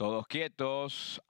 Todos quietos.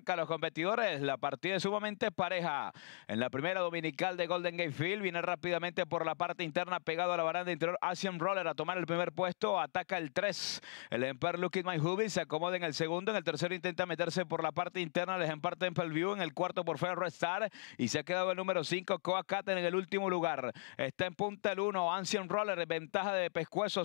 Arranca los competidores. La partida es sumamente pareja. En la primera dominical de Golden Gate Field viene rápidamente por la parte interna pegado a la baranda interior. Asian Roller a tomar el primer puesto. Ataca el 3. El Emperor Looking My Hubby se acomoda en el segundo. En el tercero intenta meterse por la parte interna. Les Empire Temple View. En el cuarto por Ferro Star. Y se ha quedado el número 5. Coacat en el último lugar. Está en punta el 1. Ancient Roller. Ventaja de pescuezo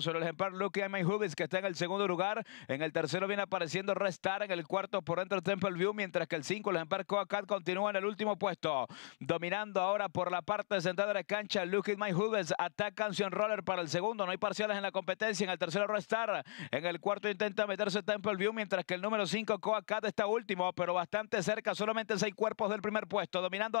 sobre el Empire Looking My Hubby que está en el segundo lugar. En el tercero viene apareciendo Restar en el cuarto por dentro Temple View, mientras que el 5, el Empire Coacat, continúa en el último puesto. Dominando ahora por la parte central de la cancha, Look at My Hooves, ataca Ancient Roller para el segundo. No hay parciales en la competencia. En el tercero Restar. En el cuarto intenta meterse Temple View, mientras que el número 5, Coacat, está último, pero bastante cerca. Solamente seis cuerpos del primer puesto. Dominando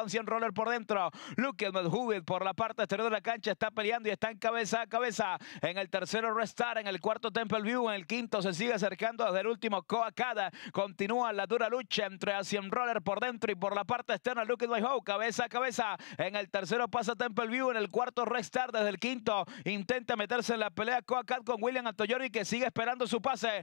Ancient Roller por dentro. Look at My por la parte exterior de la cancha. Está peleando y está en cabeza a cabeza. En el tercero Restar. En el cuarto Temple View. En el quinto se sigue acercando desde el último Coacada. Continúa la dura lucha entre Asian Roller por dentro y por la parte externa. Look at my hoe, cabeza a cabeza. En el tercero pasa Temple View. En el cuarto Restar desde el quinto. Intenta meterse en la pelea Coacat con William Antoyori que sigue esperando su pase.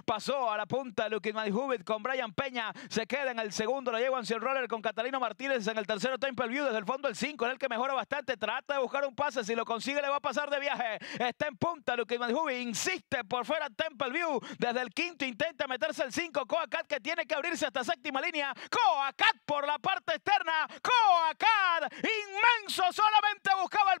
Pasó a la punta Look at con Brian Peña. Se queda en el segundo. Lo lleva Asian Roller con Catalino Martínez. En el tercero Temple View. Desde el fondo el 5. En el que mejora bastante. Trata de buscar un pase. Si lo consigue le va a pasar de viaje. Está en punta my Hobbit. Insiste por fuera Temple View. Desde el quinto intenta meterse el 5. Coacat que tiene que abrirse hasta séptima línea. Coacat por la parte externa. Coacat inmenso. Solamente buscaba el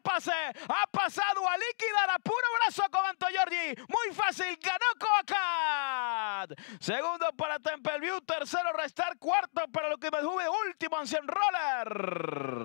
pase. Ha pasado a liquidar a puro brazo con Anto Giorgi. Muy fácil. Ganó Coacat. Segundo para Temple View. Tercero restar. Cuarto para lo que me sube. Último Ancien Roller.